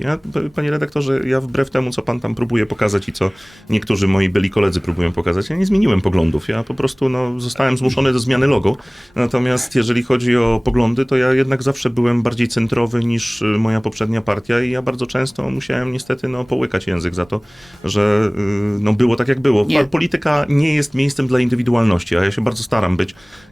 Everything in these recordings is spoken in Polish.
Ja, panie redaktorze, ja wbrew temu, co pan tam próbuje pokazać i co niektórzy moi byli koledzy próbują pokazać, ja nie zmieniłem poglądów. Ja po prostu no, zostałem zmuszony do zmiany logo. Natomiast jeżeli chodzi o poglądy, to ja jednak zawsze byłem bardziej centrowy niż y, moja poprzednia partia i ja bardzo często musiałem niestety no, połykać język za to, że y, no, było tak, jak było. Nie. Polityka nie jest miejscem dla indywidualności, a ja się bardzo staram być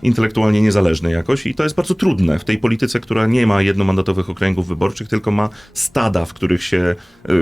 intelektualnie niezależny jakoś i to jest bardzo trudne w tej polityce, która nie ma jednomandatowych okręgów wyborczych, tylko ma stada, w których się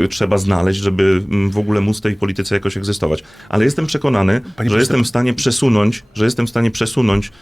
y, trzeba znaleźć, żeby mm, w ogóle móc w tej polityce jakoś egzystować. Ale jestem przekonany, Panie że jestem w stanie przesunąć, że jestem w stanie przesunąć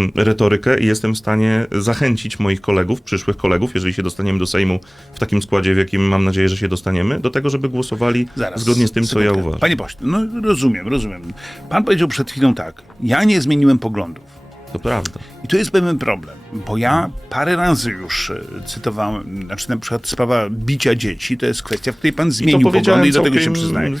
retorykę i jestem w stanie zachęcić moich kolegów, przyszłych kolegów, jeżeli się dostaniemy do Sejmu w takim składzie, w jakim mam nadzieję, że się dostaniemy, do tego, żeby głosowali Zaraz, zgodnie z tym, co ja uważam. Panie pośle, no rozumiem, rozumiem. Pan powiedział przed chwilą tak, ja nie zmieniłem poglądów. To prawda. I tu jest pewien problem, bo ja parę razy już e, cytowałem, znaczy na przykład sprawa bicia dzieci, to jest kwestia, w której pan I zmienił to powiedziałem poglądy i do tego się całkiem, przyznaję.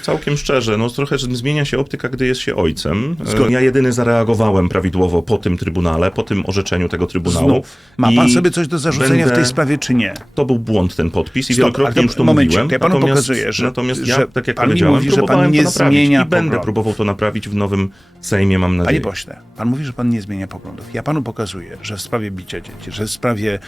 całkiem szczerze. No, trochę zmienia się optyka, gdy jest się ojcem. Zgodnie. Ja jedyny zareagowałem prawidłowo po tym trybunale, po tym orzeczeniu tego trybunału. Znów. Ma pan I sobie coś do zarzucenia w będę- tej sprawie, czy nie? To był błąd ten podpis i Stop, wielokrotnie już to momencik, mówiłem. to ja panu natomiast, pokazuję, że- natomiast ja, że tak jak pan powiedziałem, mówi, że pan nie to zmienia i będę próbował to naprawić w nowym Sejmie, mam Panie nadzieję. pośle, pan mówi, że pan nie zmienia poglądów. Ja panu pokazuję, że w sprawie bicia dzieci, że w sprawie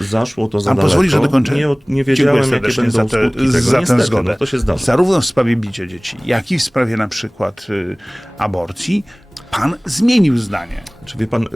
Zaszło to za Pan pozwoli, że dokończę? Nie, nie wiedziałem, jakie będą za, te, skutki tego. za tę Niestety, zgodę. No, to się zdarza. Zarówno w sprawie bicia dzieci, jak i w sprawie na przykład y, aborcji, pan zmienił zdanie. Czy wie pan,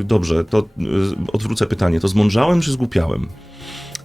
y, dobrze, to y, odwrócę pytanie. To zmądrzałem czy zgłupiałem?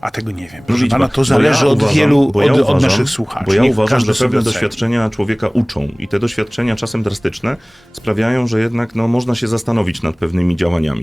A tego nie wiem. No Proszę widzi pana, pan, to zależy ja od uważam- wielu, ja od, od uważam- naszych słuchaczy. Bo ja Niech uważam, że pewne doświadczenia człowieka uczą i te doświadczenia czasem drastyczne sprawiają, że jednak no, można się zastanowić nad pewnymi działaniami.